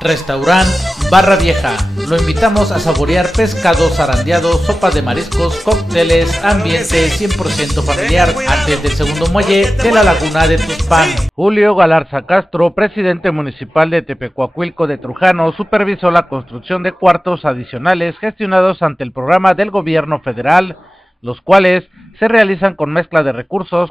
Restaurant Barra Vieja. Lo invitamos a saborear pescados zarandeados, sopa de mariscos, cócteles, ambiente 100% familiar antes del segundo muelle de la laguna de Tuxpan. Julio Galarza Castro, presidente municipal de Tepecuacuilco de Trujano, supervisó la construcción de cuartos adicionales gestionados ante el programa del gobierno federal los cuales se realizan con mezcla de recursos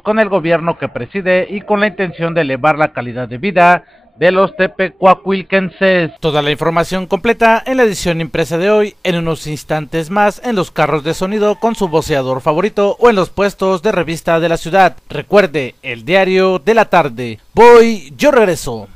con el gobierno que preside y con la intención de elevar la calidad de vida de los tepecuacuilquenses. Toda la información completa en la edición impresa de hoy, en unos instantes más en los carros de sonido con su voceador favorito o en los puestos de revista de la ciudad. Recuerde, el diario de la tarde. Voy, yo regreso.